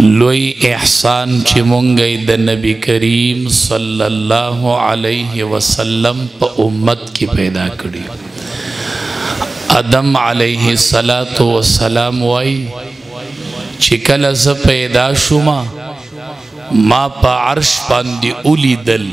لوی احسان چې مونږ د نبی کریم صلی الله علیه وسلم په امت کې پیدا کړی ادم علیه الصلاۃ والسلام وای چې کله زه پیدا شوم ما په عرش باندې ولیدل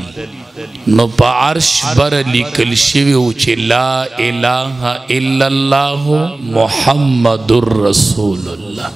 نو په عرش بر لیکل شوی و چې لا اله الا الله محمد رسول الله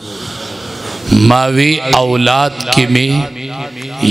ما وی اولاد کې می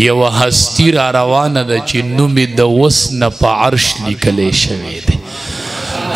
یو هستی را روانه ده چې نوم د وس نه په عرش لیکل شوی دی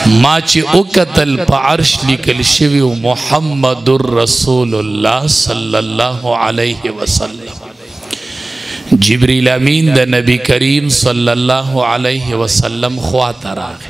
ما چې وکتل په عرش لیکل شوی محمد رسول الله صلی الله علیه وسلم جبرئیل امین د نبی کریم صلی الله علیه وسلم خوا تراغ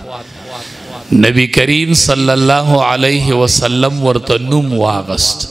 نبی کریم صلی الله علیه وسلم ورته نوم واغست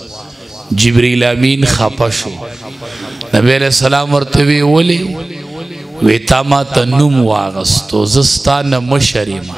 جبريل امين خپه شو نبی علیہ السلام ورته وی ولی وی تا ما ته نوم واغستو زستا نه مشریم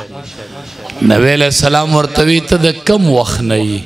نبی علیہ السلام ورته وی ته د کم وخت نه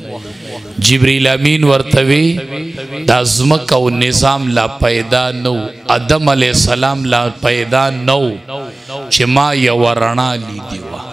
جبريل امين ورته وی د ازمک او نظام لا پیدا نو ادم علیہ السلام لا پیدا نو چې ما یو رڼا لیدی و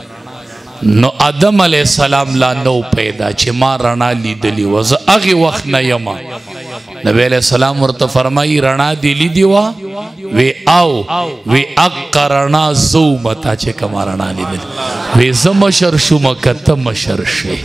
نو ادم علی السلام لا نو پیدا چې ما رڼا لیدلی و زه هغه وخت نه یم نبی علی السلام ورته فرمایي رڼا دی لیدی و وی او وی اقرنا زو متا چې کما رڼا لیدل وی زم شر شو مکته مشر شي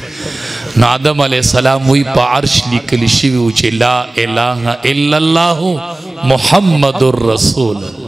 نو آدم علی السلام وی په عرش لیکل شي و چې لا اله الا الله محمد رسول الله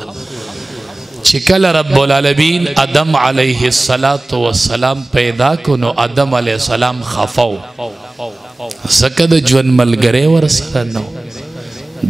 چی کله رب العالمین ادم علیه السلام پیدا کو نو ادم علیه السلام خفه و ځکه د ژوند ملګری ورسره نه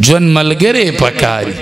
ژوند ملګری پکاري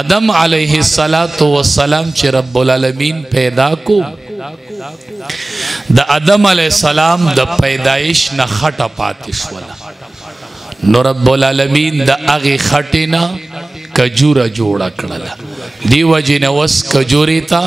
ادم علیه السلام چې رب العالمین پیدا کو د ادم علیه السلام د پیدایش نه خټه پاتې شوله نو رب العالمین د هغې خټې نه کجوره جوړه کړله دی وجې نه اوس کجورې ته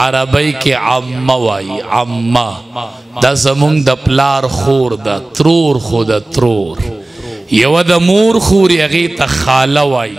عربۍ کې عمه وایي عمه دا زمونږ د پلار خور ده ترور خو ده ترور یو د مور خور یغی ته خاله وای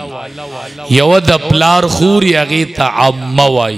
یو د پلار خور یغی ته عمه وای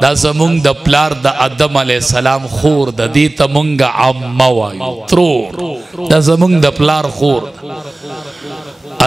دا زمونږ د پلار د ادم علی السلام خور د دې ته مونږه عمه وای ترور دا زمونږ د پلار خور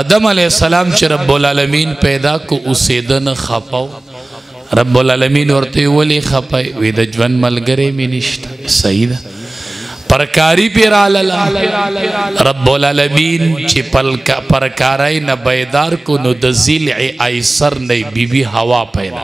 ادم علی السلام چې رب العالمین پیدا کو اوسیدن خپاو رب العالمین ورته ولی خپای وې د ژوند ملګری مې نشته صحیح ده پرکاری پیر آلل رب العالمین چی پرکاری نا بیدار کو نو د زیل ایسر نی بی بی هوا پیدا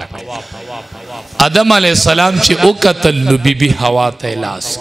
آدم علیہ السلام چی او قتل نو بی بی هوا تیلاس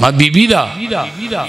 ما بیبی دا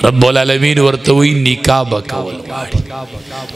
رب العالمین ورته وی نکاح بکول غواړي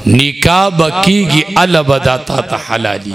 نکاح بکیږي الله بدا تا ته حلالي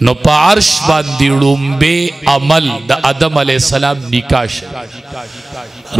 نو په عرش باندې ړومبه عمل د ادم علی السلام نکاح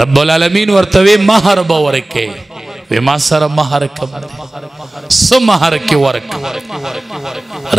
رب العالمین ورته مہر به ورکه وی ما سره مہر کم دی سو مہر کی ورک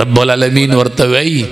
رب العالمین ورته وی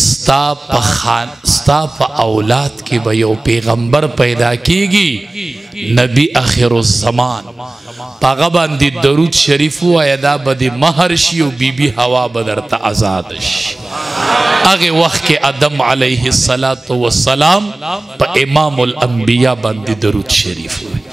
ستا په خان ستا په اولاد کې به یو پیغمبر پیدا کیږي نبی اخر الزمان پاغه باندې درود شریف و ادا بده مہر شی او بیبي بی هوا بدرته آزاد شي هغه وخت کې ادم علیه السلام په امام الانبیاء باندې درود شریف وی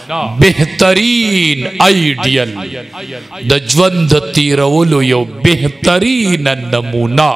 بهترین ایډیل د ژوند تیرولو یو بهترین نمونه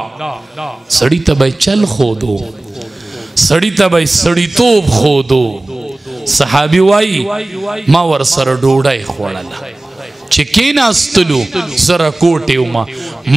سړی ته به چل خودو سړی ته به سړی توپ خودو صحابي وای ما ور سره ډوډۍ خوړله چې کیناستلو زره کوټه وما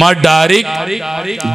ما ډایرک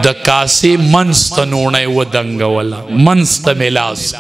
د کاسې منستنونه و دنګولا منست ملاست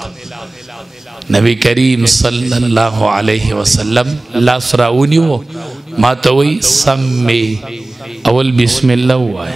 نبی کریم صلی الله علیه وسلم لاس راونیو ما ته وی سمې اول بسم الله وای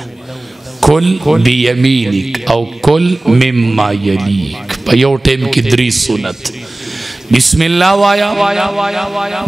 کل بیمینک او کل مما یلیک په یو ټیم کې درې سنت بسم الله وایا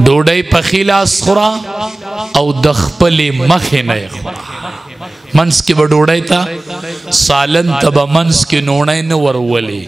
ډوډۍ په خلاص خورا او د خپل مخ نه خورا منس کې وډوړای تا سالن تب منس کې نوړای نه ورولې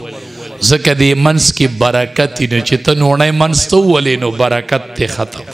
زکه دې منس کې برکت نه چې ته نوړای منس ته ولې نو برکت ته ختم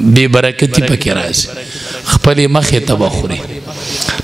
بے برکتی پکې راځي خپل مخه ته بخوري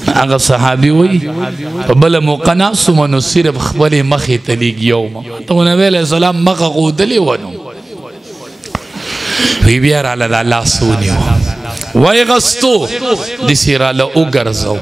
هغه صحابي وي په بل موقع ناس منو صرف خپل مخه ته لګي یوم ته نبی له سلام مخه غودلې ونه وی بیا را لدا الله سونیو وای غستو د سیرا له وګرځو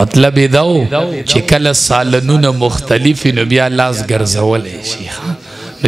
مطلب دا و چې کله سالنونه مختلف نو بیا لاس ګرځول شي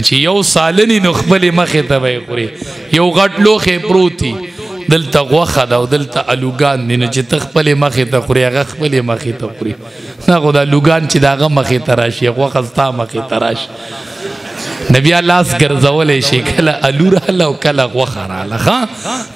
چې یو سالنی نو خپل مخې ته وي خوري یو غټ لوخه پروتي دلته غوخه دا دلته الوګان نه چې تخپل مخې ته خوري هغه خپل مخې ته خوري نه خو دا لوګان چې داغه مخې ته راشي غوښه ستا مخې ته راشي د بیا لاس ګرځولې شي کله الو رااله او کله غوخه رااله ها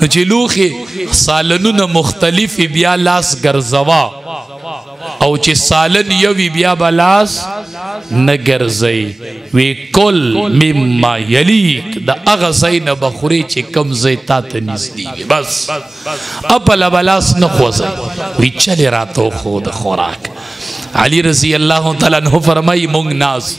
نو چې لوخي سالنونه مختلف بیا لاس ګرځوا او چې سالن یوي بیا بلاس نه ګرځي وی کل مما یلیک د اغه زین بخوري چې کم زیتا ته نږدې بس اپلا بلاس نه خوځي وی چل راتو خو د خوراک علی رضی الله تعالی عنہ فرمای مونږ ناز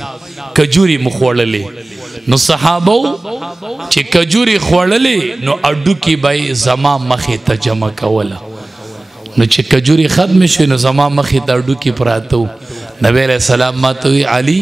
کجوري مخوړلې نو صحابه چې کجوري خوړلې نو اډو کې بای زما مخه ته جمع کوله نو چې کجوري ختم شي نو زما مخه ته اډو کې پراتو نبی علیہ السلام ماته علی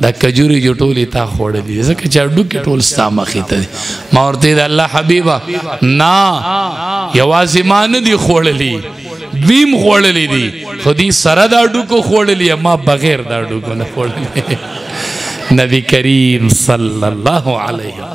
دا کجوري جو ټولي تا خوړلې ځکه چې اډو کې ټول ستا مخې ته ما ورته د الله حبيبا نا یوازې ما نه دي خوړلې دویم خوړلې دي خو دې سره دا اډو کو خوړلې ما بغیر دا اډو کو نه خوړلې نبی کریم صلی الله علیه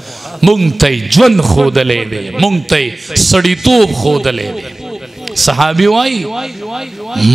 مونږ ته ژوند خودلې دي مونږ ته سړیتوب خودلې دي صحابي وای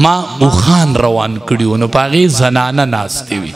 ما اوخان روان کړیو نو پاغي زنانه ناشته وي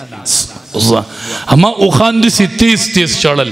ما اوخان د سي تیز تیز چړل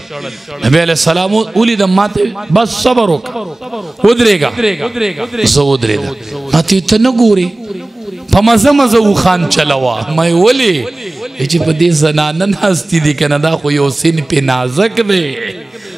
نبی علیہ السلام اولی د ماته بس صبر وک ودرېګا زه ودرېدا ماته ته نه ګوري په مزه مزه اوخان چلوا مې ولي چې په دې زنانه ناشتي دي کنه دا خو یو سین په نازک دی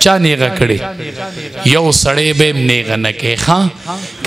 چا نیغه کړي یو سړی به نیغه نه کوي ها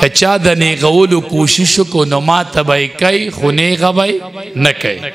کچا د نیغولو کوشش کو نو ما تبای کوي خو نیغه وای نه کوي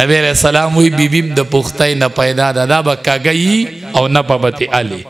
نبی علیہ السلام وی بیبیم د پختای نه پیدا ده دا به کاګی او نه پبتی علی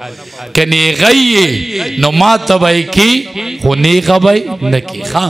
کني غي نو ما تبای کی خو نیغه وای نه کوي ها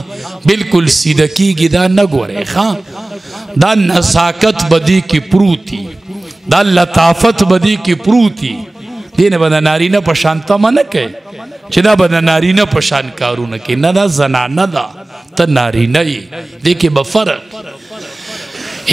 بالکل سیده کیږي دا نه ګوره ها دا نساکت بدی کی پروتي دا لطافت بدی کې پروتي دینه بد نارینه په شان ته منه کوي چې دا بد نارینه په شان کارونه کوي نه دا زنانه ده ته نارینه یې دې کې به فرق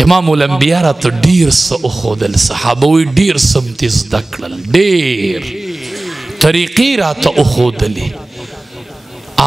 امام الانبیاء را ته ډیر څه وښودل صحابه وی ډیر څه امتیز زده کړل ډیر طریقې را ته وښودلې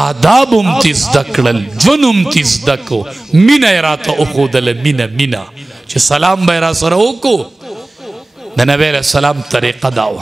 آداب امتیز زده کړل ژوند امتیز زده کو مینه یې را ته وښودله مینه مینه چې سلام به را سره وکړو د نبی علیہ السلام طریقه دا و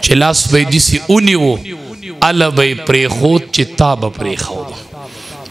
چې لاس به یې داسې ونیو هله به یې پرېښود چې تا به پرېښود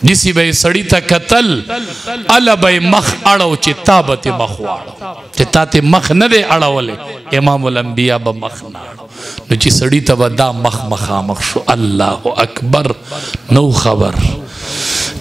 دسی به سړی ته قتل ال به مخ اړو چې تا به ته مخ واړو چې تا ته مخ نه دی اړولې امام الانبیا به مخ نه اړو نو چې سړی ته به دا مخ مخامخ شو الله اکبر نو خبر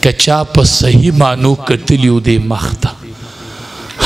که چا په صحیح معنو کتلی و دې مخ ته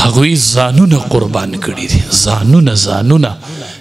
هغوی ځانونه قربان کړي دي ځانونه ځانونه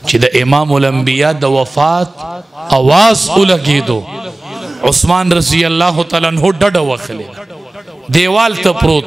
چې د امام الانبیا د وفات اواز ولګېدو عثمان رضی الله تعالی عنہ ډډه وخلی دیوال ته پروت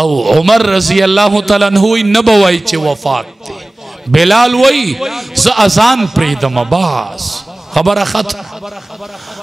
او عمر رضی الله تعالی عنہ نه بوای چې وفات دی بلال وای ز اذان پریدم باس خبره خط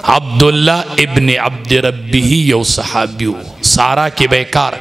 عبد الله ابن عبد ربه یو صحابیو سارا کې به کار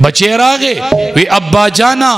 بچی راغې وی ابا جانا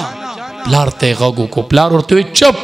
پلار ته غوګو کو پلار ورته چپ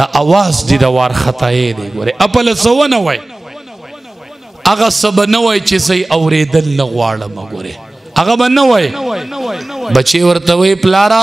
دا आवाज دی دا وار خطای دی ګوره خپل سونه وای هغه سبنه وای چې سي اوریدل نه غواړم ګوره هغه باندې وای بچي ورته وی پلارا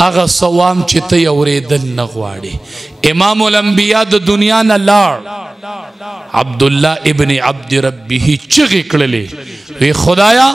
هغه سوام چې ته اوریدل نه غواړي امام الانبیاء د دنیا نه لاړ عبد الله ابن عبد ربه چغې کړلې وی خدایا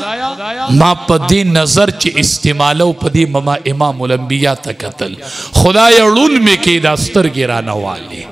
ما په دې نظر چې استعمالو په دې مما امام الانبیاء ته قتل خدای ړون می کې دا سترګې را نه والي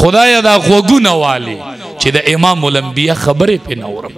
خدای دا غوګونه والي چې د امام الانبیاء خبرې په نورم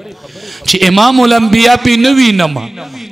چې امام الانبیاء پی نه وینم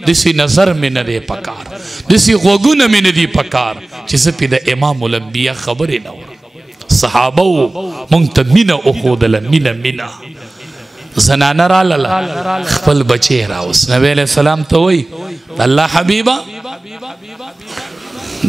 دسی نظر مې نه دی پکار دسی غوګونه مې نه دی پکار چې زه پی د امام الانبیاء خبرې نه وم صحابه وو مونږ ته مینه وښودله مینه مینه زنانه رالاله خپل بچی راوس نبی علیہ السلام ته وای الله حبیبا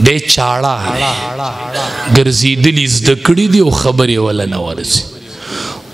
د چاړه ګرځیدلی زده کړی دی او خبرې ولا نه ورسي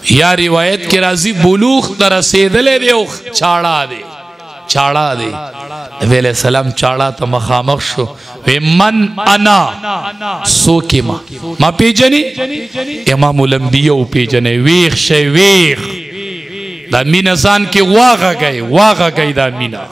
یا روایت کې راځي بلوغ ته رسیدلې دی او چاړه دی چاړه دی نبی علیہ السلام چاړه ته مخامخ شو وی من انا سوکی ما ما پیجنی امام الانبیاء پیجنی ویخ شی ویخ دا مینا ځان کې واغه گئی واغه گئی دا مینا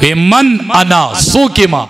وی من انا سوکی ما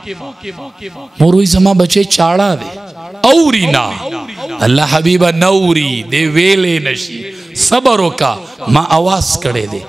مروی زما بچی چاړه دی اوری نا الله حبیب نوری دی ویلې نشي صبر وکا ما आवाज کړي دي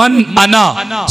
من انا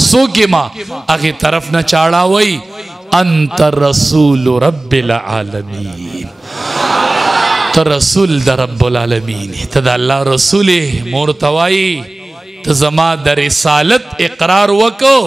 سوګي ما هغه طرف نه چاړه وای انت رسول رب العالمین ته رسول د رب العالمین ته د الله رسول مور توای ته زما د رسالت اقرار وکو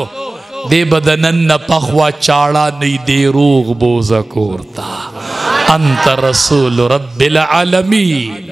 دی بدنن نه پخوا چاړه نه دی روغ بوزا کورتا انت رسول رب العالمین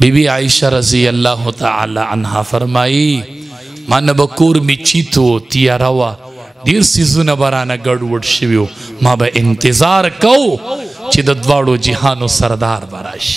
بی بی عائشہ رضی اللہ تعالی عنہ فرمائی من بکور می چیتو تیاروا ډیر سیزونه برانه ګډ وډ شویو ما به انتظار کو چې د دواړو جهانو سردار براشي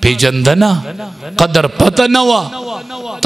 پیجندنا قدر پته نه وا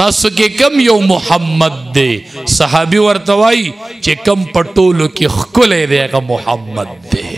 تاسو کې کم یو محمد دی صحابي ورته وای چې کم پټولو کې خکلې دی هغه محمد دی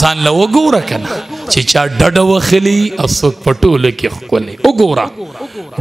ځان له وګوره کنه چې چا ډډه وخلی او څوک پټولو کې خکلې وګوره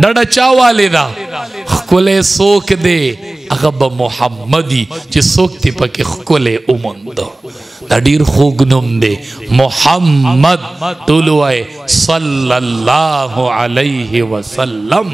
ډډه چا والي دا خکلې څوک دی هغه به محمدي چې څوک تی پکې خکلې اومندو دا ډیر خوږ نوم دی محمد ټول وای صلی الله علیه وسلم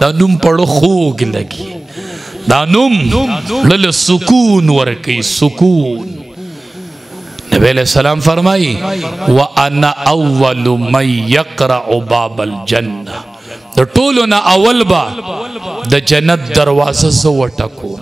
دا نوم پړو خوږ لګي دا نوم لل سکون ورکی سکون نبی علیہ السلام فرمائی وانا اول من یقرع باب الجنہ د ټولو نه اول با د جنت دروازه زو ټکو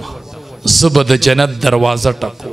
زب د جنت دروازه ټکو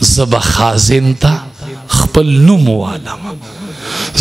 زب خازن تا خپل نوم والم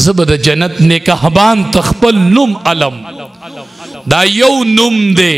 زب د جنت نکهبان تا خپل نوم علم دا یو نوم دی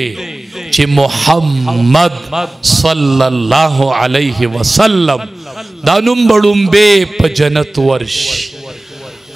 چې محمد صلی الله علیه وسلم دا نوم بړوم به په جنت ورش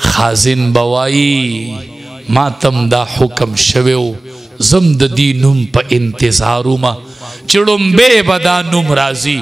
خازن بوای ما تم دا حکم شویو زم د دې نوم په انتظار وم چې ړومبی به دا نوم راځي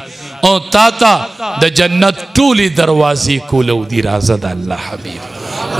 او تا ته د جنت ټولې دروازې کولو دي راځه د الله حبیب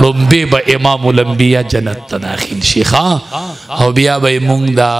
ړومبی به امام الانبیا جنت ته داخل شي او بیا به مونږ دا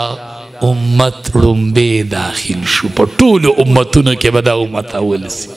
امت ړومبی داخل شو په ټولو امتونو کې به دا امت اول سي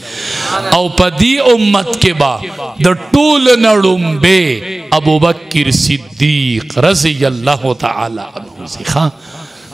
او په دې امت کې به د ټولو نه ړومبی ابوبکر صدیق صدیق رضی الله تعالی عنه زخه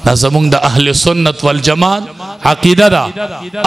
دا زمونږ د اهل سنت والجماعت عقیده دا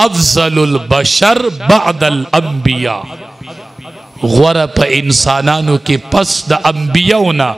افضل البشر بعد الانبیاء غره په انسانانو کې پس د انبیاونه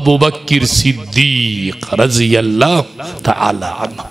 ابوبکر صدیق رضی الله تعالی عنه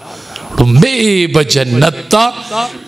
ډومبه به جنت تا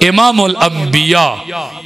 امام الانبیاء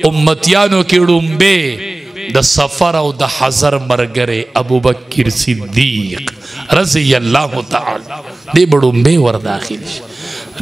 امتیانو کې ډومبه د سفر او د حضر مرګره ابوبکر صدیق رضی الله تعالی دې بډومبه ور داخل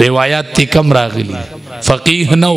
روایت تی کم راغلی فقیه نو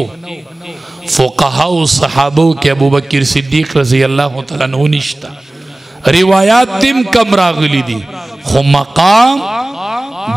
فقها او صحابه کې ابوبکر صدیق رضی الله تعالی عنہ نشتا روایات تیم کم راغلی دی خو مقام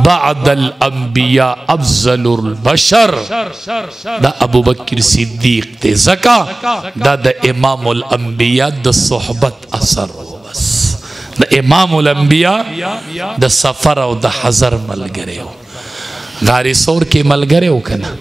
بعد الانبیاء افضل البشر دا ابو بکر صدیق تے زکا دا دا امام الانبیاء دا صحبت اثر ہو بس دا امام الانبیاء دا سفر او دا حضر مل گرے ہو غاری سور کے مل گرے ہو کنا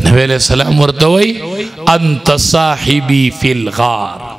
نبی علیہ السلام ورتوئی انت صاحبی فی الغار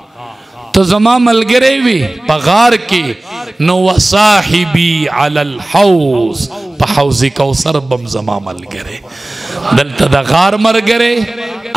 ته زما ملګری وي په غار کې نو وصاحبي علی الحوض په حوض کوثر بم زما ملګری دلته د غار ملګری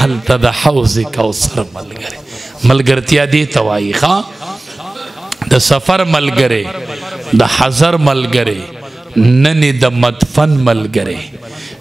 الته د حوض کوثر ملګری ملګرتیا دی توایخه د سفر ملګری د حضر ملګری نن یې د مدفن ملګری،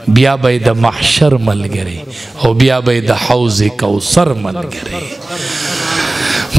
بیا به یې د محشر ملګری او بیا به یې د حوض کوثر ملګری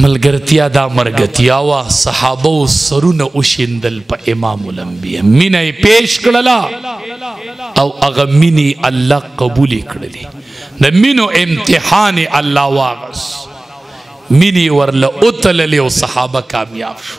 ملګرتیا دا مرګتیا وا صحابه او سرونه وشیندل په امام الانبیاء مینه پیش کړلا او هغه مینه الله قبول کړلې د مینو امتحان الله واغس مینه ورله اوتللې او صحابه کامیاب شو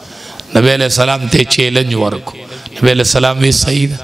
نبی علیہ السلام ته چیلنج ورکو نبی علیہ السلام وی صحیح ده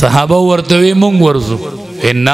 صحابه ورته وی مونږ ورزو ان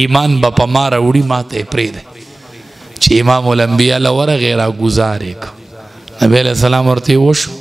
ایمان به پما راوړي ماته پرې ده چې امام الانبیاء لور غیر گزارې نبی علیہ السلام ورته وشو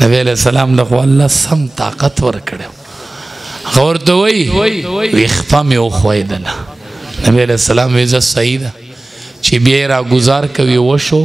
نبی علیہ السلام له الله سم طاقت ورکړو غور ته وی وی خفه مې وخویدله نبی علیہ السلام وی زه صحیح ده چې بیا را گزار کوي وشو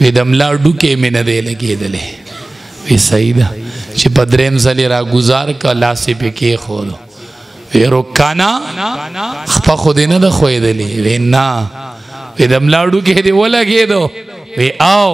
وی د ملا ډوکې مې نه دی لګېدلی وی صحیح ده چې په دریم ځل یې راګوزار کړه لاس یې پې کېښولو وی رکانا خپه خو دې نه ده ښویېدلې وی نه وی د ملا ډوکې دې ولګېدو وی او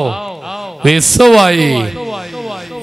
وی څه وایي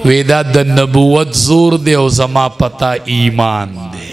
وی دا د نبوت زور دی او زما پتا ایمان دی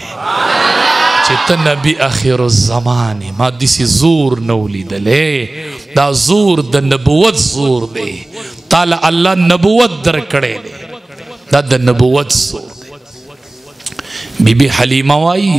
چې ته نبی اخر الزمان ما داسې زور نه ولیدلی دا زور د نبوت زور دی تعالی الله نبوت درکړی دی دا د نبوت زور دی بی بی حلیمه وای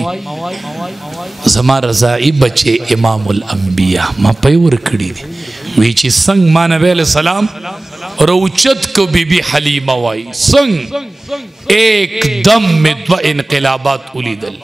زما رضائی بچه امام الانبیاء ما پی ورکړی دی وی چې څنګه ما نبی علیہ السلام روچت کو بی بی حلیمه وای څنګه ایک دم می دو انقلابات ولیدل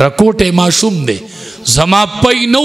رکوټه ماشوم دی زما پي نو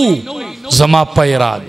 زما پي رال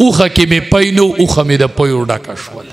اوخه کې مې پي نو اوخه مې د پيو ډکه شول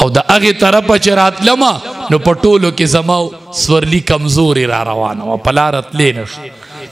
او د هغه طرف چې راتلم نو په ټولو کې زما سورلی کمزوري را روانه و پلارت لینش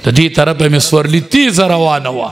د دې طرف مې سورلی تیز روانه و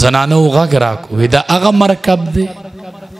زنانو غږ راکو وی دا هغه مرکب دی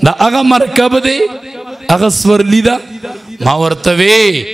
دا هغه مرکب دی هغه سورلی دا ما ورته وی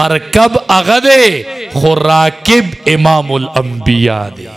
مرکب هغه دی خو راکب امام الانبیاء دی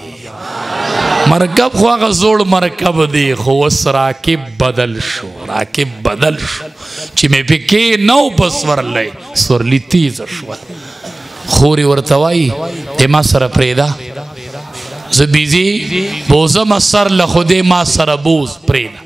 مرکب خو هغه زوړ مرکب دی خو اوس راکب بدل شو راکب بدل شو چې مې پکې نو پسورلې سورلی تیز شو خوري ورته وای ته ما سره پرېدا زه بيزي بوزه ما سر له خوده ما سره بوز پرېدا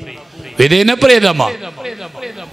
وې دې نه پرېدا ما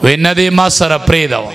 وې نه دې ما سره پرېدا وا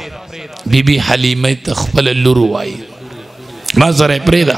بي بي حليمه ته خپل لور وای ما سره پرېدا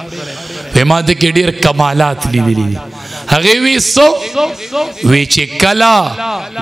وې ما دې کې ډېر کمالات لیدلې دي هغه وی سو وی چې کلا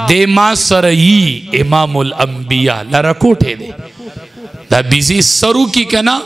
د ما سره یي امام الانبیاء لره کوټه دي دا بیزی سرو کی کنا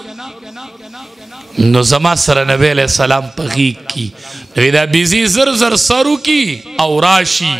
نو زما سره نبی علیہ السلام په غیږ کی نو دا بیزی زر زر سرو کی او راشی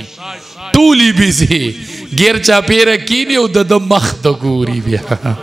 ټولی بیزی غیر چا پیره کینی او د مخ د ګوري بیا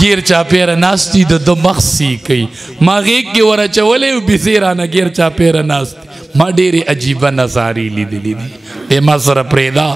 غیر چا پیره ناشتی د مخ سی کوي ما غیږ کې ورچولې او بیزی رانه غیر چا پیره ناشت ما ډېرې عجیبه نظارې لیدلې دي دی ما سره پرېږده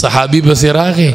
صحابي پسې راغی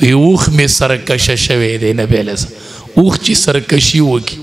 وی اوښ مې سرکشه شوی دی نبی علیه اوښ چې سرکشي وکړي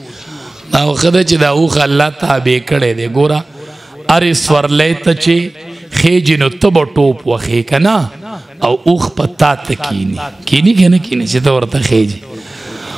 دا وخت ده چې دا اوښ الله تابع کړی دی ګوره هرې سورلی ته چې خېجي نو ته به ټوپ وخې که نه او اوښ په تا ته کینی کینی که نه کینی چې ته ورته خېجي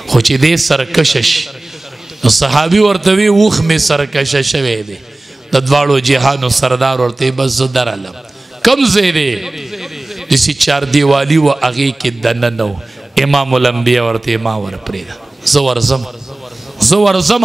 خو چې دی سرکشه شي نو صحابي ورته وی وخ می سرکشه شوی دی د دواړو جهانو سردار ورته بس زه درالم کم ځای دی دسی چار دیوالی و هغې کې دننه نو امام الانبیا ورته ما ورپرېږده زه ورځم زه ورځم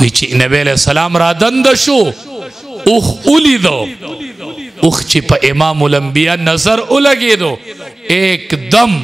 وی چې نبی علیه السلام را دنده شو اوخ ولیدو اوخ چې په امام الانبیا نظر ولګېدو एकदम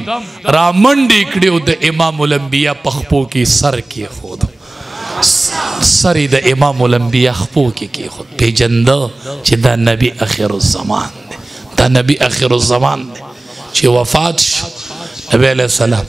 را منډې کړې او د امام الانبیا په خپو کې سر کېښود سر یې د امام الانبیا خپو کې کېښود پېژنده چې دا نبی اخر الزمان دی دا نبی اخر الزمان دی چې وفات شو نبی علیه السلام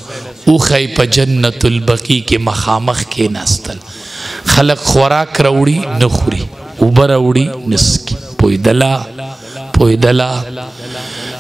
اوخی په جنت البقی کې مخامخ کې ناستل خلق خوراک راوړي نه خوري اوبه راوړي نسکي پویدله پویدلا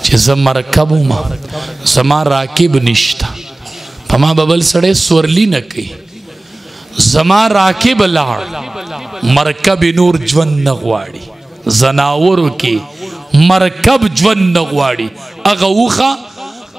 چې زه مرکب ما زما راکب نشته په ما ببل سړی سورلی نه کوي زما راکب لاړ مرکب نور ژوند نه غواړي زناورو کې مرکب ژوند نه غواړي هغه وخه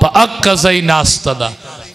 په اقا ځای ناسته ده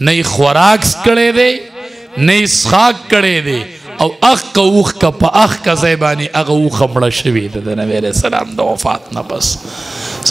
نه خوراک کړی دی نه اسخاک کړی دی او اخ که اوخ که په اخ که ځای باندې هغه اوښه مړه شوې ده د نبی علیه السلام د وفات نه پس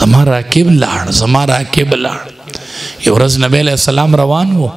زما راکب لاړ زما راکب لاړ یو ورځ نبی علیه السلام روان و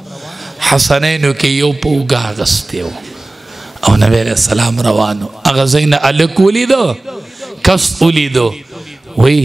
حسنینو کې یو په اوږه اغستی و او نبی علیه السلام روان و هغه ځای نه هلک ولیده کس ولیده وی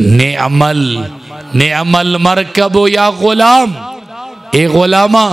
نعمل نعمل مرکب یا غلام ای غلامه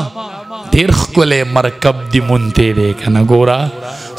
ډیر ښکلی مرکب دی مونته دی کنه ګورا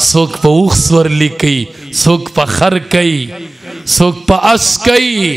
څوک په اوخ سور لیکي څوک په خر کوي څوک په اس کوي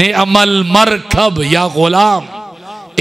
نه عمل مرکب یا غلام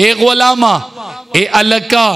ای غلامه ای الکا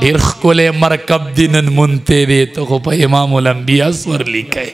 ډیر ښکلی مرکب دی نن مونته دی ته خو په امام الانبیاء سور لیکي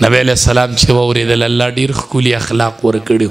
نبی علیہ السلام چې ووریدل الله ډیر خولي اخلاق ورکړو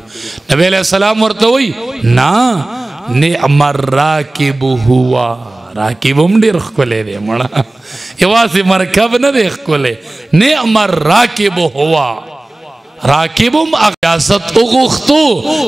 نبی علیہ السلام ورته وی نا نعم الراکب هوا راکب هم ډیر خولي دی مړه یوازې مرکب نه دی خولي نعم الراکب هوا راکب هم اجازت وغوښتو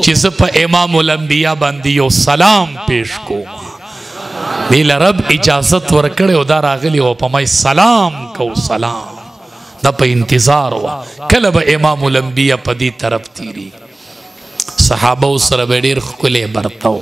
چې زه په امام الانبیا باندې یو سلام پیش کوم دی لرب اجازت ورکړې او دا راغلی او په مې سلام کو سلام دا په انتظار و کله به امام الانبیاء په دې طرف تیری صحابه سره به ډیر خلې برتاو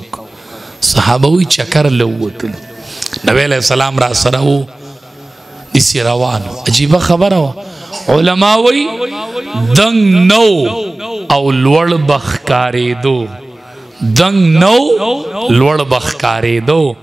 صحابه وی چکر لوتل نبی علیہ السلام را سره وو دسی روان عجیب خبره و علما وی دنګ نو او لوړ بخکارې دو دنګ نو لوړ بخکارې دو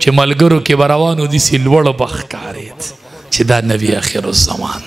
چې ملګرو کې روانو دسی لوړ بخکارې چې دا نبی اخر الزمان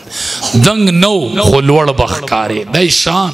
دنګ نو خو لوړ بخکارې د شان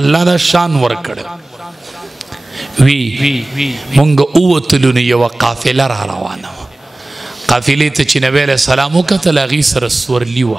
الله دا شان ورکړ وی مونږ اوتلو نه یو قافله را روانه قافلې ته چې نبی له سلام وکتل هغه سره سورلی و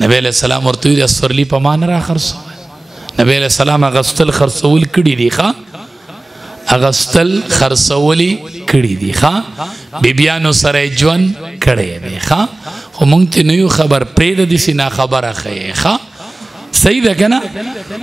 نبی له سلام ورته د سورلی په مان را خرڅ نبی له سلام غستل خرڅول کړي دي ښا اغستل خرڅولي کړي دي ښا بیبيانو سره ژوند کړي دي ښا خو مونږ ته نه یو خبر پرې د دې سینا خبره خې ښا صحیح ده کنه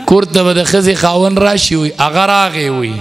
کوړته به د خزي خاون راشي وي اغه راغي وي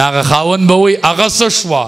ناغه خاون به وي اغه سشوا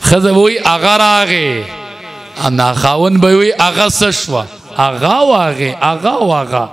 خزه به وي اغه راغي انا خاون به وي اغه سشوا اغه واغه اغه واغه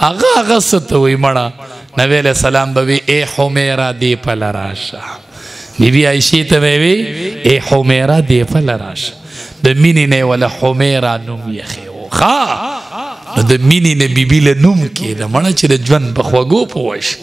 هغه هغه څه ته وایي مړه نبی علیه السلام به وي ای حمیره دې پله راشه بیبي عایشې ته به وي ای حمیره دې پله راشه د مینې نه یې وله حمیره نوم یخې و ښه نو د مینې نه بیبي له نوم کېده مړه چې د ژوند په خوږو پوه شي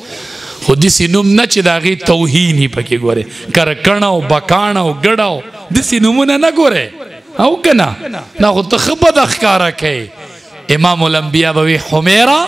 خو داسې نوم نه چې د هغې توهین یې پکې ګورې کرکڼه او بکاڼه او ګډه او داسې نومونه نه ګورې او که نه دا خو ته ښه بده ښکاره کوې امام الانبیاء بوی حمیرا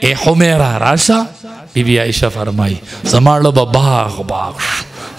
اے حمیرا راشا بی بی عائشہ فرمائی زما لب باغ باغ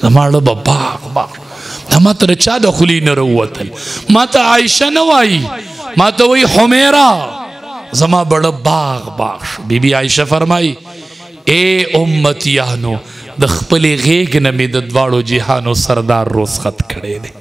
زما لب باغ باغ دا ما تر چا د خلی نه وروتل ما ته عائشہ نه وای ما ته وی حمیرا زما بڑ باغ باغ بی بی عائشہ فرمائی ای امتیانو! د خپلې غېږ نه مې د دواړو جهانو سردار روسخت کړی دی.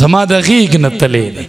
زما د غېږ نه تللی دی.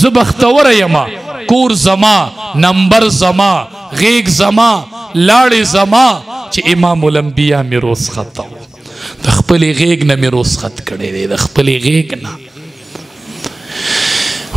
زه بختوره یمه، کور زما، نمبر زما، غېږ زما، لاړې زما چې امام الانبیا مې روسخت و. د خپلې غېږ نه مې روسخت کړی دی، د خپلې غېږ نه.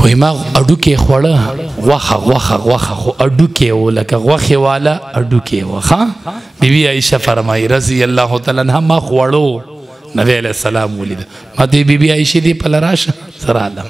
وای ما اډو کې خوړه غوخه غوخه غوخه خو اډو کې و لکه غوخه والا اډو کې وخه بیبي عائشه فرمایي رضی الله تعالی عنها ما خوړو نبی علیہ السلام ولید ما دی بیبي عائشه دی په لراشه سره عالم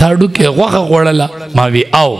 تاړو کې غوخه غوړله ما وی او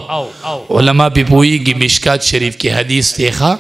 علما په پویږي مشکات شریف کې حدیث ته ښه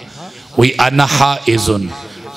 وی انا حائز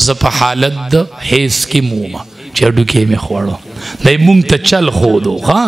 ز په حالت د حیز کې موما چې ډوکې می خوړو دای مونږ ته چل خودو ها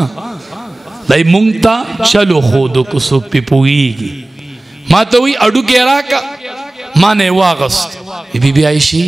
دای مونږ ته چل خودو کو سو په پویږي ما ته وی اډو کې راکا ما نه واغست بی بی عائشی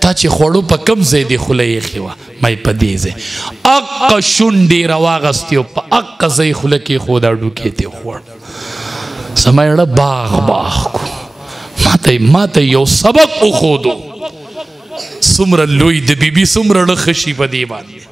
تا چې خوړو په کم ځای دی خلې خوا مې په دې ځای اق شونډې راواغستیو په اق ځای خلې کې خو دا ډوکې ته خوړ زمایړه باغ باغ کو ماته ماته یو سبق او خودو سمره لوی د بیبي سمره لخ شي په دی باندې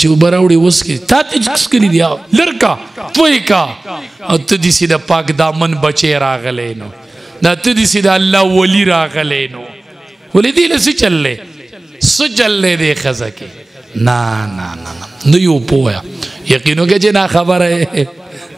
چې وبراوړي وس کې تا ته جس کړی دی لرکا توي کا او ته دې سي د پاک دامن بچي راغلې نو دا ته دې سي د الله ولي راغلې نو ولې دې لسی چللې سجلې دې خزه کې نه نه نه نه یو پویا یقینو کې چې نه خبره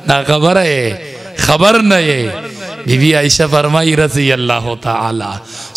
نه خبره خبر نه یې بی بی عائشہ فرمای رضی الله تعالی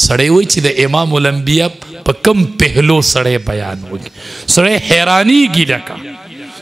سړی وای چې د امام الانبیاء په کم پهلو سړی بیان وای سړی حیرانی کی لکه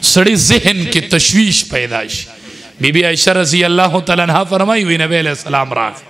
سړی ذهن کې تشویش پیدا شي بی بی عائشہ رضی الله تعالی عنها فرمای وی نبی علیہ السلام راغ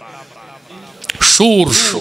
شور شو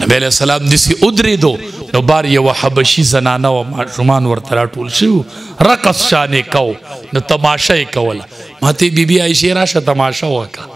نبی علیہ السلام دسی ادری دو نو بار یو حبشی زنانه و ماشومان ورته راټول شو رقص شانه کو نو تماشه یې کوله ماته بی بی عائشه راشه تماشه وکا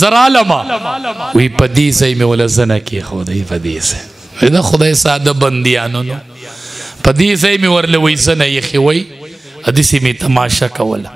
زرالما وی پدی زای می ول زنه کی خو دی پدی زای دا خدای ساده بندیانو نو پدی زای می ورل وی زنه یې خوي حدیث می تماشه کوله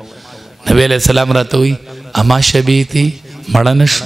نبی علیہ السلام راته وی اما شبیتی مړه نشو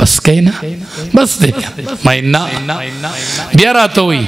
بس کینا بس دې مینا بیا راته وی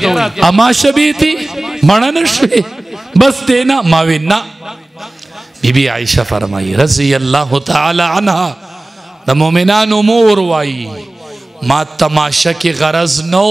اما شبیتی مړه نشو بس دې نه ما وینا بی بی عائشہ فرمایي رضی الله تعالی عنها د مؤمنانو مور وای ما تماشه کې غرض نو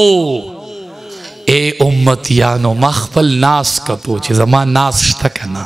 اے امتیانو ما خپل ناس کتو چې زما ناس شته کنه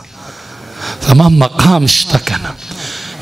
زما مقام شته کنه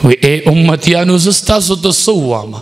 وی اے امتیانو زستا سو ته سوام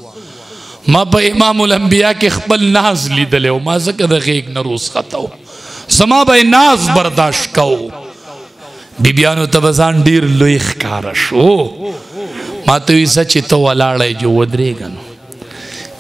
ما په امام الانبیاء کې خپل ناز لیدل او ما زکه د غیګ نه روز خطاو زما به ناز برداشت کاو بیبیانو ته بزان ډیر لوی ښکار شو ما ته وی سچ ته ولاړې جو ودرېګنو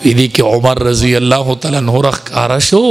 دې کې عمر رضی الله تعالی عنہ راخاره شو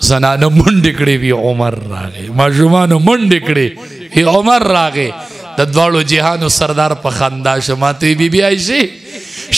زنانه منډې کړې وی عمر راغې ماشومان منډې کړې هی عمر راغې د دواړو جهانو سردار په خندا شماته بی بی عائشہ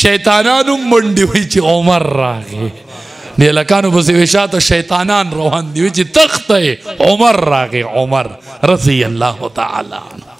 شیطانانو منډې وی چې عمر راغې د لکانو په وشاته شیطانان روان دی چې تخت عمر راغې عمر رضی الله تعالی عنہ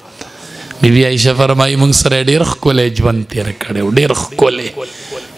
بی بی عائشه فرمایي موږ سره ډیر خکولې ژوند تیر کړو ډیر خکولې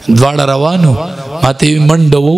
دواړه روانو ماته منډه وو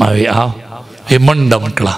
ما وی آ هی منډم کړه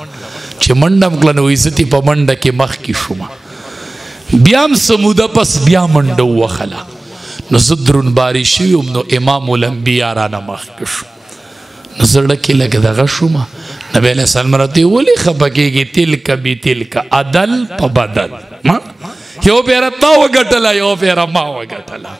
چې منډم کړه نو عزت په منډه کې مخ کې شوم بیا هم سموده پس بیا منډه وخلا نو زدرون باری شوم نو امام الانبیاء را نه مخ کې شو زړه کې لګ دغه شوم نبی له سلام راته ولي خپکیږي تلک بي تلک عدل په بدل ما یو پیر تا وګټلا یو پیر ما وګټلا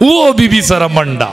و بي بي سره منډه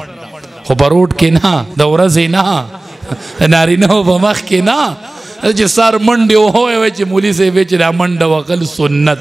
خو بروټ کې نه د ورځې نه ناری نه په مخ کې نه چې سار منډه و هوې وای چې مولي سي وچ را منډه وقل سنت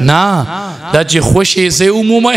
نه دا چې خوشي سي عمومه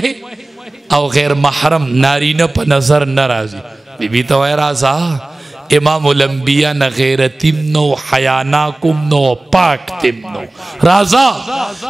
او غیر محرم نارینه په نظر نه راځي بی بی ته وای راځه امام الانبیاء نه غیرتیم نو حیاناکم نو پاک تیم نو راځه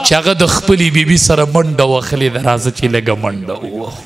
چې هغه د خپلې بی بی سره منډه وخلې ده راځه چې لږه منډه ووخو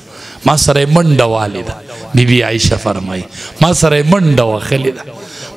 ما سره منډه والې ده بی بی عائشه فرمایي ما سره منډه وخلې ده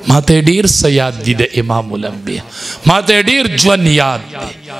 ما ته ډیر څه یاد دي د امام الانبیاء ما ته ډیر ژوند یاد دی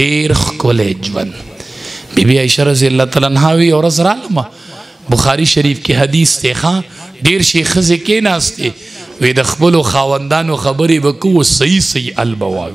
ډیر خکل ژوند بی بی عائشہ رضی الله تعالی عنها وی اور زرالما بخاری شریف کې حدیث ته ښا ډیر شي خزه کې ناشته وی د خپل خاوندانو خبرې وکوو صحیح صحیح البواو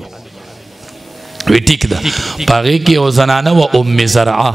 وی ټیک ده پاره کې او زنانه و ام زرعه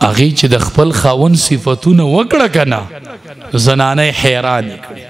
اغه چې د خپل خاون صفاتونه وکړه کنه زنانه حیران کړي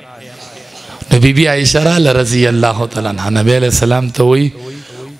نو بیبي عائشه را رضی الله تعالی عنها نبی علیہ السلام ته وی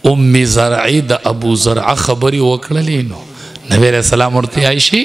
ام زرع د ابو زرع خبري وکړلې نو نبی علیہ السلام ورته عائشه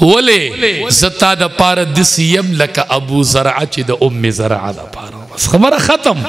ولې زتا د پاره د سیم لکه ابو زرع چې د ام زرع د پاره بس خبره ختم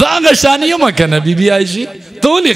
زاغه شان یم کنه بیبي عائشه ته ولې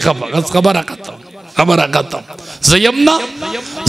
خبره ختم خبر ختم زیمنا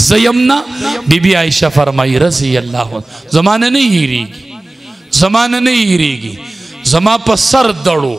زیمنا بی بی عائشہ فرمائی رضی اللہ عنہ زمانہ نہیں ہیری زمانہ نہیں ہیری گی زما په سر دړو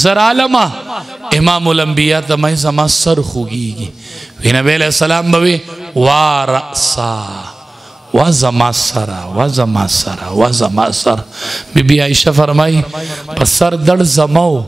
زر عالمه امام الانبیاء ته مې زما سر خوږیږي وینه ویل سلام بوي وارسا وه زما سره وه زما سره وه زما سره بی بی عائشه فرمای په سر دړ زمو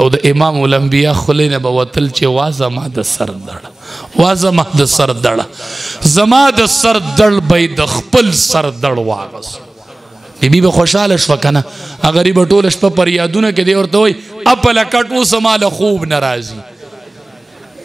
او د امام الانبیاء خلې نه به وتل چې وه زما د سر دړ وه زما د سر دړ زما د سر دړ به د خپل سر دړ واغس بی بی به خوشاله شو کنه هغه غریب ټول شپه پر یادونه کې دی ورته وای خپل کټو سماله خوب ناراضي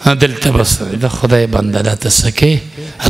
دلته بس د خدای بنده ده ته سکه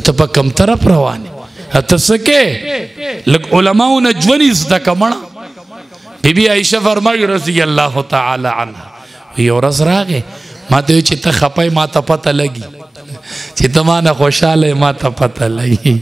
ته په کم طرف روان ته سکه لګ علماو نه ژوند زده کمنه بیبي عائشه فرمایي رضی الله تعالی عنها یو ورځ راغې ما ته چې ته خپای ما ته پته لګي چې ته ما نه خوشاله ما ته پته لګي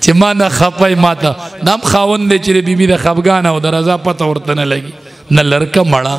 چې ما نه خپای ما ته دم خاوند چې بیبي د خفګان او د رضا پته ورته نه لګي نه لرکه مړه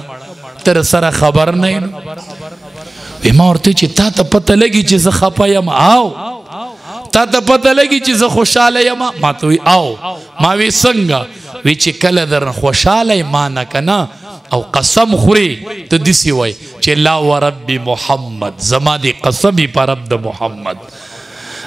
تر سره خبر نه یم ما ورته چې تا ته پته لګي چې زه خپه یم او تا ته پته لګي چې زه خوشاله یم ما ته وی او ما وی څنګه وی چې کله در خوشاله ما نه کنه او قسم خوري ته دسی وای چې لا ورب محمد زما دی قسمی پر رب د محمد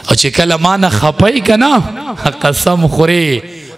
او چې کله ما نه خپای کنا قسم خوري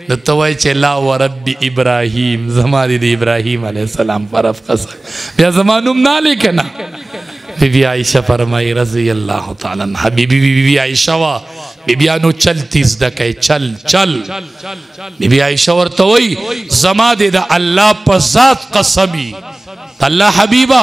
نو ته وای چې لا ورب ابراهيم زما دي د ابراهيم عليه السلام پر افقص بیا زمانوم نه لیکنا بی بی عائشہ فرمای رضی الله تعالی عنها بی بی بی بی عائشہ وا بی بی انو چلتی زده کوي چل چل بی بی عائشه ورته وای زما دې د الله په ذات قسم وي الله حبیبا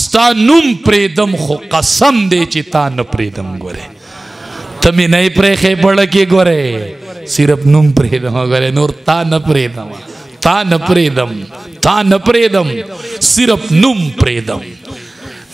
ستا نوم پریدم خو قسم دې چې تا نه پریدم ګوره ته مې نه پرې خې بړ کې ګوره صرف نوم پریدم ګوره نور تا نه پریدم تا نه پریدم تا نه پریدم صرف نوم پریدم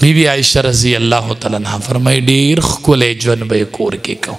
بی بی عائشہ رضی اللہ تعالی عنہ فرمائی ډیر خکل جون به کور کې کو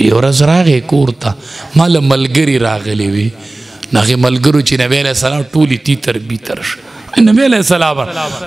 یو ورځ راغې کور ته ما له ملګري راغلي وي نو هغې ملګرو چې نبی علیه السلام ټولې تیتر بیتر شو نبی علیه السلام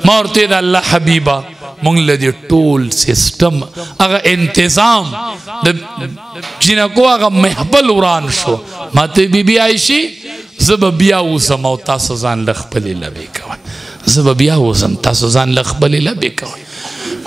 ما ورته د الله حبیبه مونږ له دې ټول سیستم هغه انتظام د جنکو هغه محبل وران شو ما ته بی بی عایشی زب بیا وسم او تاسو ځان لخپلې لبې کوئ زب بیا وسم تاسو ځان لخپلې لبې کوئ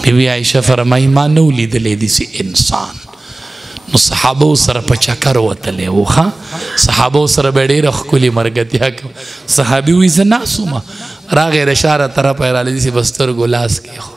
بی بی عائشه فرمایي ما نو لیدلې دي سي انسان نو صحابه سره په چکر وتلې وخه صحابه سره به ډېر خولي مرګتیا کو صحابي وي زنا سوما راغې د شاره طرف را لدي سي بستر ګلاس کې خو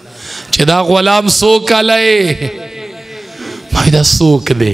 چې دا غلام سو کله ما دا سوک دی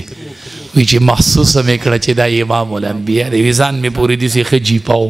وی چې محسوسه مې کړه چې دا امام الانبیاء دی ویزان مې پوری دي سي خجی پاو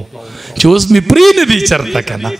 چې اوس مې پرې نه دی چرته که نه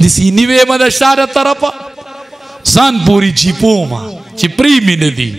داسې نیوې مه د شاره طرفه ځان پورې جیپو ما چې پرې مې نه دی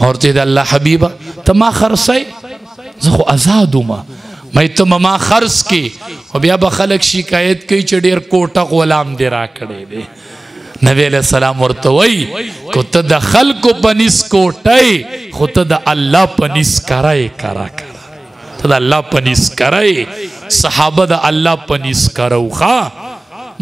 ما ورته د الله حبیبه ته ما خرڅی زه خو ازاد وم مې ته ما خرڅ کې او بیا به خلک شکایت کوي چې ډېر کوټه غلام دی را کړی دی نبی علیہ السلام ورته وای کو ته د خلکو پنیس کوټای خو ته د الله پنیس کرای کرا کرا ته د الله په نس کره صحابه د الله په نس کره وخا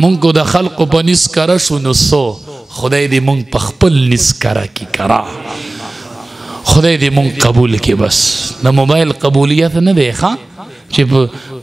مونږ د خلق په نس کره شو نو سو خدای دې مونږ په خپل نس کره کی کرا خدای دې مونږ قبول کې بس د موبایل قبولیت نه دی ښا چې په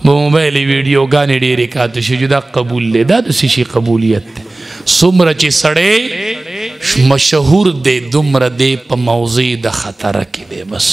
موبایل ویډیو غانې ډېرې کاته شي دا قبول دی دا د شي قبولیت دی څومره چې سړی مشهور دی دومره دی په موضوع د خطر کې دی بس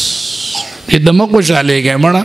دې د مخ خوشاله کې مړه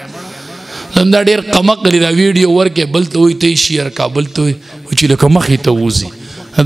نن دا ډیر قمق لري دا ویډیو ورکه بل ته وي ته شیر کا بل ته وي چې لکه مخې ته ووزي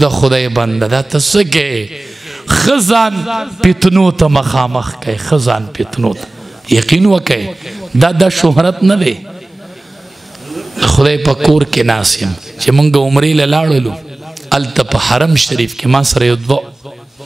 دا خدای بنده دا تاسو کې خزان پتنو ته مخامخ کوي خزان پتنو ته یقین وکړي دا د شهرت نه دی خدای په کور کې ناسیم چې مونږ عمرې له لاړلو الته په حرم شریف کې ما سره یو دوه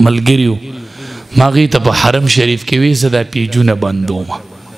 ملګریو ما غي ته په حرم شریف کې وې زدا پیجونه بندوم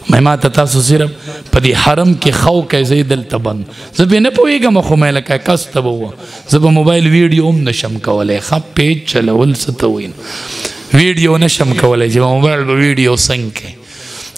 مې ما ته تاسو صرف په دې حرم کې خو کې زې دلته بند زه به نه پويګم خو مې لکه کس ته وو زه په موبایل ویډیو هم نشم کولای خپ پیج چلول ستوین ویډیو نشم کولای چې موبایل به ویډیو څنګه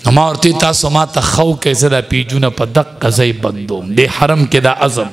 نو ما ورته تاسو ما ته خو کې زه دا پیجونه په دقه ځای بندوم د حرم کې دا عزم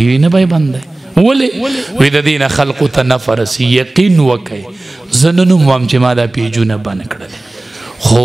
یوی نه به بند ولی وی د دین خلق ته نفر سی یقین وکي زننو مم چې ما دا پیجونه بند کړل خو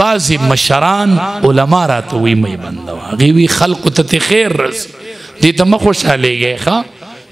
بعضی مشران علما راته وی مې بندو غوی خلق ته خیر رس دې ته مخ خوشاله یې ښا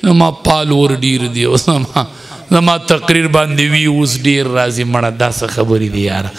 زما پالور ډیر دی او زما زما تقریر باندې وی اوس ډیر راضی مړه داسه خبرې دی یاره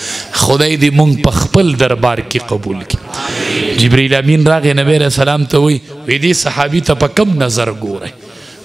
خدای دې مونږ په خپل دربار کې قبول کړي جبرئیل امین راغی نبی رسول سلام ته وی وې دې صحابي ته په کم نظر ګوره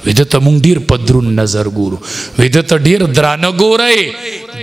وې دې ته مونږ ډیر په درون نظر ګورو وې دې ته ډیر درانه ګوره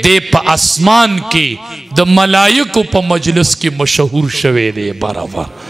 دې په اسمان کې د ملائکو په مجلس کې مشهور شوه دې برابر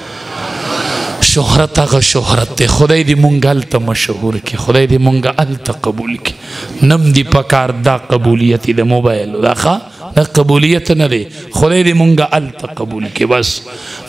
شهرت هغه شهرت دی خدای دې مونږ هلته مشهور کړي خدای دې مونږ هلته قبول کړي نم دې په کار دا قبولیت د موبایل دا ښه دا قبولیت نه دی خدای دې مونږ هلته قبول کړي بس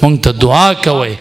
مونږ ته دعا کوئ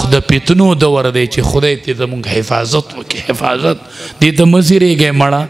خدای پیتنو د ور دی چې خدای دې زمونږ حفاظت وکړي حفاظت دې د مزیرېږی مړه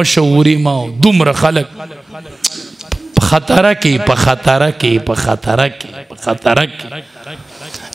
مشهوري ما دومره خلک خطر کې په خطر کې په خطر کې په خطر کې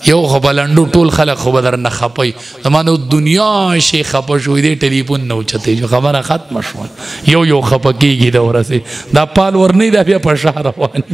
یو خبلندو ټول خلک خو بدر نه خپي زمانو دنیا شي خپ شوې دي ټلیفون نو چته جو خبره ختم شو یو یو خپکیږي دا ورسه دا پال ور نه دا بیا په شهر روان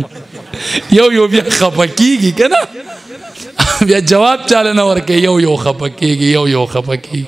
یو یو بیا خپکیږي کنه بیا جواب چاله نه ورکه یو یو خپکیږي یو یو خپکیږي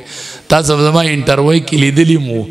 تاسو زما انټروای کې لیدلی مو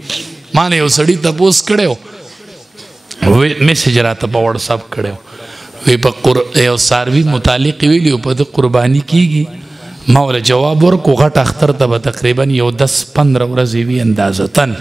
ما نه یو سړی تاسو کړو میسج راته په واتس اپ کړو وی په قر یو ساروی متعلق ویلی په د قرباني کیږي ما ول جواب ورکو غټ اختر ته تقریبا یو 10 15 ورځې وی اندازه تن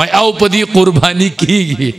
ما او په دې قرباني کیږي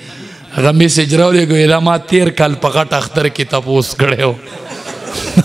هغه میسج راولې ګو دا ما 13 کال په غټ اختر کې تپوس کړو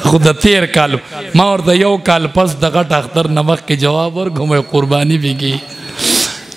خو د 13 کال ما ورته یو کال پس د غټ اختر نمک کې جواب ورکوم قرباني بيږي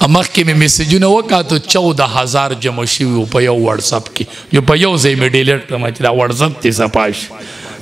امخ کې مې میسجونه وکاتو 14000 جمع شوی په یو واتس اپ کې یو په یو ځای مې ډیلیټ کړم چې دا واتس اپ ته صفاش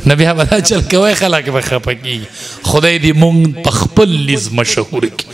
نه بیا ودا چل کوي خلک به خپکی خدای دې مونږ په خپل لز مشهور کی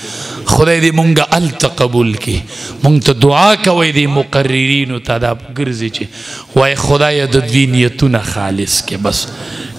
خدای دې مونږه ال تقبل کی مونږ ته دعا کوي دې مقررین ته دا ګرځي چې وای خدای د دې نیتونه خالص کې بس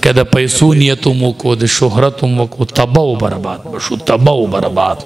کده پیسو نیتو مو کو د شهرت مو کو تباہ و برباد بشو تباہ و برباد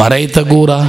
مرۍ ته ګوره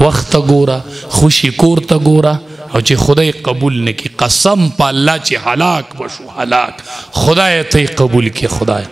وخت ته ګوره خوشي کور ته ګوره او چې خدای قبول نکي قسم په الله چې هلاک بشو هلاک خدای ته قبول کې خدای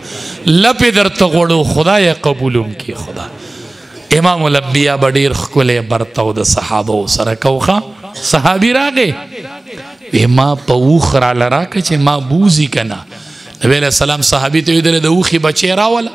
لپې درته غوړو خدای قبولوم کې خدای امام الانبیاء بډیر خکل برتاو د صحابه سره کوخه صحابي راغې ما په وخ را لرا چې ما بوزي کنه نبی له سلام صحابي ته ویل د وخي بچي راول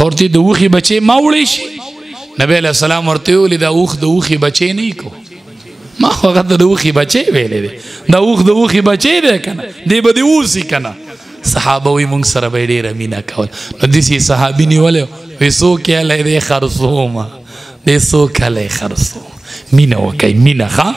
ورته د وخي بچي ما وړي شي نبی له سلام ورته ولې دا وخ د وخي بچي نه کو ما هغه د وخي بچي ویلې دي دا وخ د وخي بچي دی کنه دی به دی اوسي کنه صحابه وي مونږ سره به ډېر مینا کول نو د سي صحابي نیول وي سو کې له دې خرصوما دې سو کله خرصو مینا وکي مینا ښا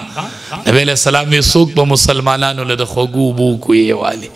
نبی له سلام یې سوق په مسلمانانو له خوګو بو کوي والي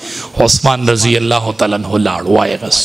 عثمان رضی الله تعالی عنہ لاړ وای غس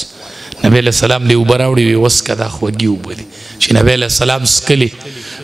نبی له سلام دی وبراوړي وي وسکه دا خوږي وبدي چې نبی له سلام سکلي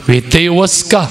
وي ته وسکه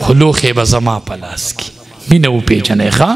خلوخه به زما په لاس کې مینه و پیژنې ښا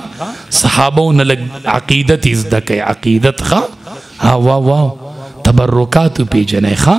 صحابو نه لګ عقیدت از دکې عقیدت ښا ها وا وا تبرکات پیژنې ښا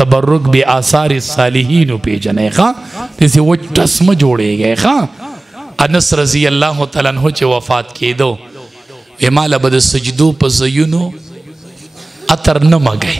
تبرک به آثار الصالحین پیژنې ښا دسه و تسمه جوړېږي ښا انس رضی الله تعالی عنہ چې وفات کېدو اماله به د سجدو په زینو اتر نه مګي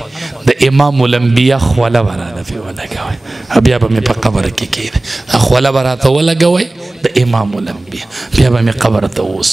د امام الانبیاء خوله وراله په ولګوي بیا به مې په قبر کې کېد خوله وراته ولګوي د امام الانبیاء بیا به مې قبر ته اوس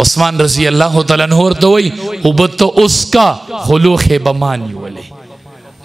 عثمان رضی الله تعالی عنہ ورته وي او بت اوس کا خلوخه بمانی ولې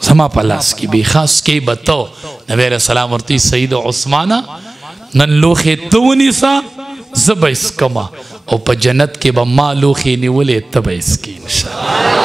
زما په لاس کې به خاص کې به تو نبی علیہ السلام ورته سید عثمانه نن لوخه ته ونیسا زب اسکما او په جنت کې به ما لوخه نیولې ته به اسکی ان شاء الله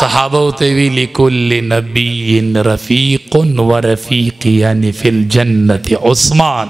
صحابه ته وی لكل نبي رفيق ورفيق يعني في الجنه عثمان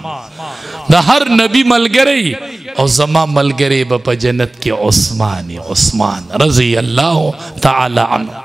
د هر نبی ملګری او زما ملګری به په جنت کې عثمان عثمان رضی الله تعالی عنه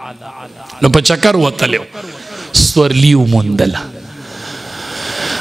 نو په چکر وتلو سورلی وموندله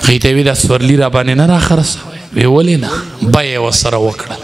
هغوی ته یې ویل دا سورلی را باندې نه راخرڅه وی ولې نه بیه یې ورسره وکړه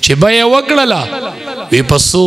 چې بیه یې وکړله وی په څو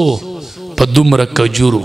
په دومره کجورو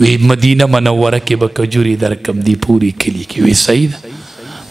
وی مدینه منوره کې به کجوري درکم دی پوری کلی کې وی صحیح ده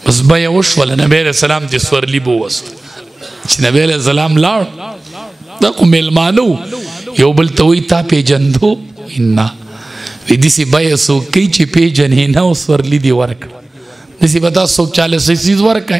بس بیه وشوله نبی علیه السلام چې سورلی بووست چې نبی علیہ السلام لاړ دا کوم ملمانو یو بل ته وی تا پیجندو ان وی دې سی بای سو کی چې پیجنې نه اوس ورلی دی ورک دې سی بتا سو چاله سیز ورک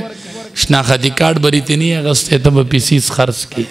شناختی کارت بری ته نه غسته ته په پیسیز خرج کی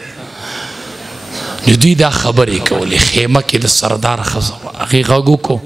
دوی دا خبرې کولې خیمه کې د سردار خزو هغه غوګو کو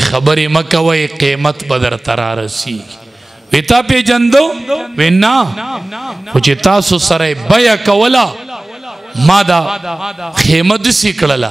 خبرې مکوې قیمت بدر ترارسی وی تا پیجندو وی نا خو چې تاسو سره بیا کولا ما دا خیمه د سیکړلا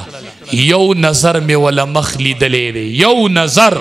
یو نظر می ولا مخ لیدلې دی یو نظر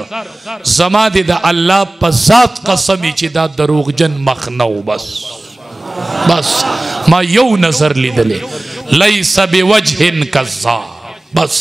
زما دی د الله په ذات قسم چې دا دروغجن مخ نو بس بس ما یو نظر لیدلې لیس بوجه کذاب بس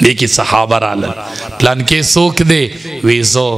دې کې صحابه رااله پلان کې سوک دی ویزو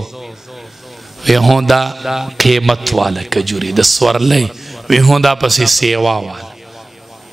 وی هوندا قیمت والا کجوري د سورلې وی هوندا پسې سیوا والا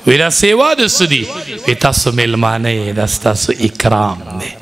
ویلا سیوا د سدي تاسو ملمانه د تاسو اکرام دی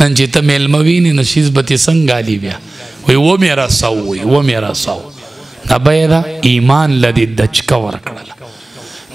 نن چې ته ملموي نه نشیز به څنګه علی بیا وی و مې راسو وی و مې راسو نبیدا ایمان لدی دچکا ورکړل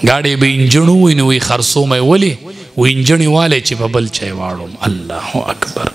ګاډی به انجن ووی نو وی خرڅو مې ولی و انجن والے چې په بل چای واړم الله اکبر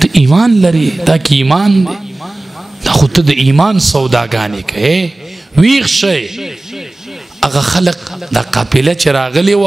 ته ایمان لري دا کې ایمان دی دا خو ته د ایمان سوداګانې کوي ویښ شي هغه خلق دا قافله چې راغلی و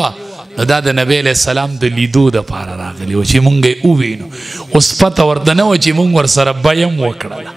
نو دا د نبی له سلام د لیدو د پاره راغلی و چې مونږ یې ووینو اوس پته ورته نه و چې مونږ ورسره بیم وکړله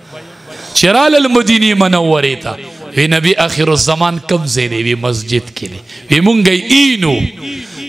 چې رالل مدینې منورې ته وی نبی اخر الزمان کم ځای دی وی مسجد کې دی وی مونږ اینو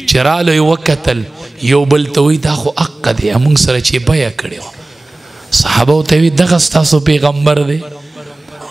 چې رالو یې وکتل یو بل ته وی دا خو حق دی مونږ سره چې بیا کړی صحابه ته وی دغه ستاسو پیغمبر دی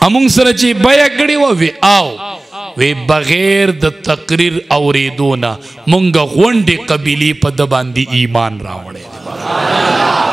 امونږ سره چې بیا کړی و وی آو وی بغیر د تقریر اوریدونه مونږ غونډې قبیلې په ده باندې ایمان راوړی دی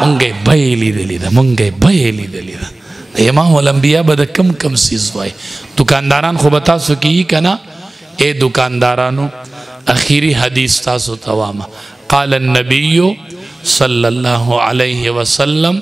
مونږ یې بیې لیدلې ده مونږ یې بیې لیدلې ده د امام الانبیا به د کم کم سیز وای دکانداران خو به تاسو کې که نه ای دکاندارانو اخیری حدیث تاسو ته وامه قال النبی صلی الله علیه وسلم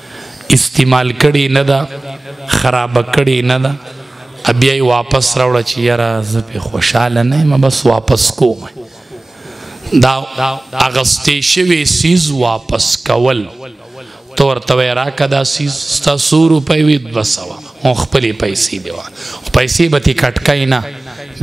استعمال کړي نه ده خراب کړي نه ده بیا یې واپس راوړه چې یاره زه پې خوشحاله نه یم بس واپس کوم دا اغستې شوی سیز واپس کول ته ورته وایې راکه دا سیز ستا څو روپۍ وي دوه سوه او خپلې پیسې به وه پیسې به ترې کټکای نه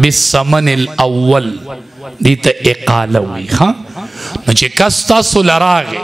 بالثمن الاول دی ته اقاله وی ها نو چې کس تاسو لراغه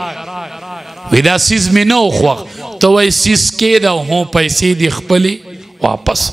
وی دا سیز می نو خو ته وای سیز کې دا هو پیسې دی خپلې واپس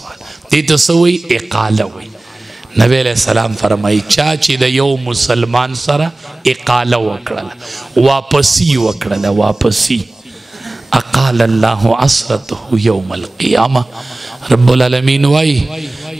دی ته سوی اقاله وی نبی علیہ السلام فرمایي چا چې د یو مسلمان سره اقاله وکړه واپسی وکړه واپسی اقال الله عصرته یوم القیامه رب العالمین وای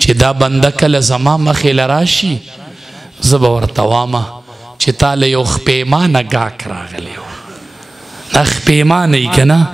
چې دا بنده کله زما مخې لراشي زه به ورته وامه چې تا له یو خپېمانه ګاک راغلی و دا خپېمانه یې که نه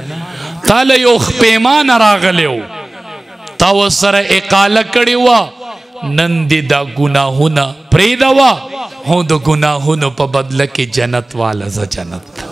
تا له یو خپېمانه راغلی و تا وسره اقاله کړی و نن دی دا ګناهونه پریدا و هو د ګناهونو په بدله کې جنت والا ز جنت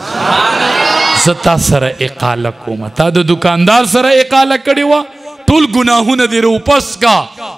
زتا سره اقاله کوم تا د دکاندار سره اقاله کړی و ټول ګناهونه دی رو پس کا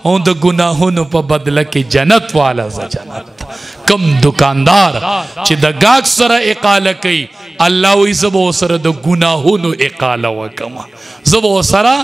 او د ګناهونو په بدله کې جنت والا ز جنت کم دکاندار چې د گاګ سره اقاله کوي الله وي زبو سره د ګناهونو اقاله وکما زه به ورسره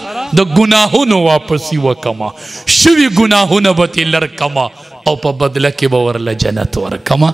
د ګناهونو واپسي وکم شوي ګناهونه به ترې لر کم او په بدله کې به ورله جنت ورکم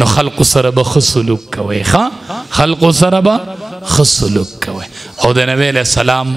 نو خلقو سره به ښه سلوک کوئ ښه خلقو سره به ښه سلوک کوئ او د نبی علیه السلام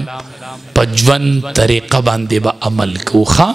په ژوند طریقه باندې به عمل کوو ښه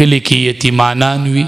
کلي کې یتیمانان وي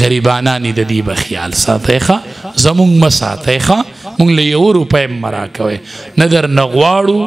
غریبانانی د دې بخیال ساتي ښا زمونږ مساتي ښا مونږ له یو روپې مرا کوي نه در نغواړو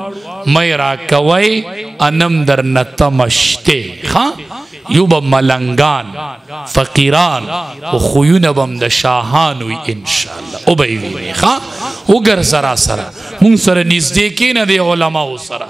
مې را کوي انم در نتمشته ښا یو به ملنګان فقیران او خویونه بم د شاهانو ان شاء الله او به وي ښا وګر سرا سرا مونږ سره نږدې کې نه دی علما سره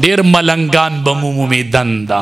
ډیر ملنګان به مو مومي دنده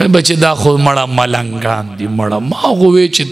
وای بچې دا خو مړه ملنګان دي مړه ما خو وی چې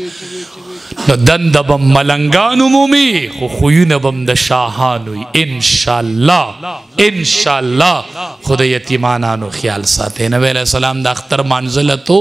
نو دنده به ملنګان مومي خو خویونه به د شاهان وي ان شاء الله ان شاء الله خو د یتیمانانو خیال ساتي نبی علیہ السلام د اختر منزله تو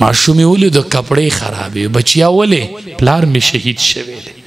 ماشومی ولې د کپړې خرابې بچیا ولې پلار می شهید شوی دی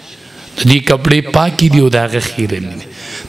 د دې کپڑے پاکي دی او دا غ خیرن دی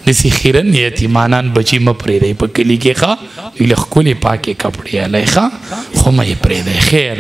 د سي خیرن یتیمانان بچي م پرې دی په کلی کې ښا ویل خپل پاکي کپڑے علی ښا خو مې پرې دی خیر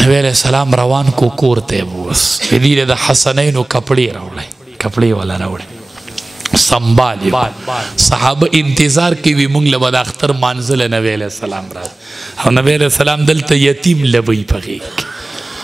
نبی علیہ السلام روان کو کور ته ووس دې د حسنینو کپڑے راوړل کپڑے ولا راوړل سنبال صحابه انتظار کوي مونږ له بد اختر مانزل نبی علیہ السلام راځي او نبی علیہ السلام دلته یتیم لبی پغیک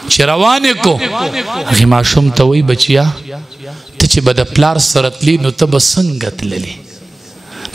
چې روان کو هغه ماشوم ته وی بچیا ته چې بد پلار سره تلی نو ته بسنګت للی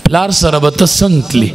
پلار سره به ته څنګه تلی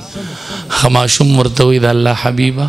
هغه ماشوم ورته وی د الله حبیبا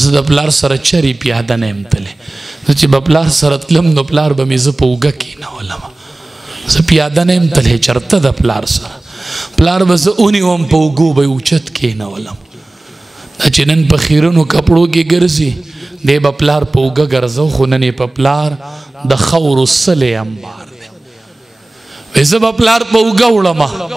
زه د پلار سره چری پیاده نه امتله نو چې په پلار سره تلم نو پلار به مې زه په وګه کې نه ولم زه پیاده نه امتله چرته د پلار سره پلار به زه اونی وم په وګو به اوچت کې نه ولم چې نن په خیرونو کپړو کې ګرځي دی به پلار په اوږه ګرځو خو نن یې په پلار د خاورو سلی امبار دی وی زه به پلار په اوږه وړم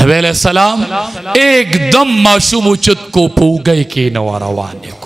نبی علیه السلام ایک دم ماشوم اوچت کو په اوږه یې کېنو روان یې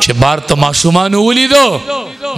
چې بار ته ماشومان ولیدو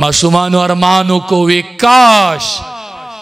ماشومان ارمانو کو وکاش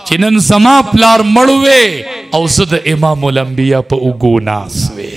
چې نن زما پلار مړوي او زه د امام الانبیا په وګو ناس وي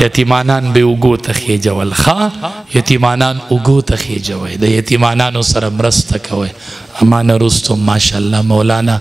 یتیمانان به وګو ته خېجول ښا یتیمانان وګو ته خېجوي د یتیمانانو سره مرسته کوي امان رستم ماشاءالله مولانا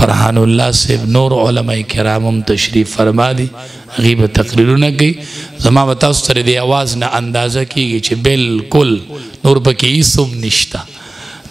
فرحان الله صاحب نور علما کرامم تشریف فرما دي هغوی به تقریرونه کوي زما به تاسو سره د اواز نه اندازه کیږي چې بالکل نور پکې هیڅ هم نشته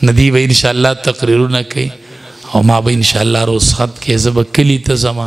ندی به ان شاء الله تقریرونه کوي او ما به ان شاء الله رخصت کې زه به کلی ته ځم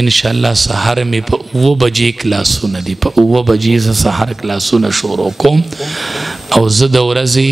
ان شاء الله سحر مې په اوه بجې کلاسونه دي په اوه بجې زه سحر کلاسونه شروع کوم او زه د ورځې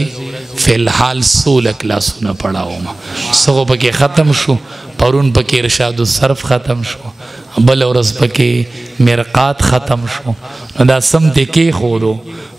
فلحال سوله کلاسونه پړاوم څه پکې ختم شو پرون پکې ارشاد الصرف ختم شو بله ورځ پکې مرقات ختم شو نو دا سمت یې کېښودو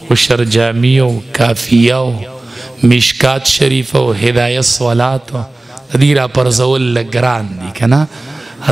او شرجامي او کافیه او مشکات شریف او هدایه الصلات د دې راپرځول لږ ګران دي که نه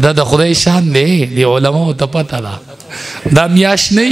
دا د خدای شان دی د علماو ته پته ده دا میاشت نه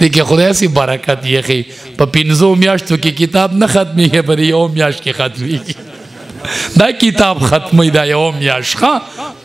دی کې خدای سي برکت یخي په پنځو میاشتو کې کتاب نه ختمېږي په یو میاشت کې ختمېږي دا کتاب ختمي دا یو میاش ښه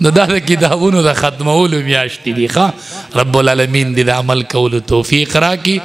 نو دا د کتابونو د ختمولو میاش دي دي ښه رب العالمین دې د عمل کولو توفیق راکړي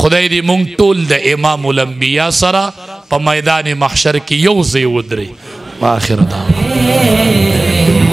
خدای دې مونږ ټول د امام الانبیاء سره په میدان محشر کې یو ځای ودري واخر دا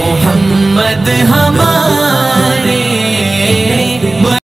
محمد هما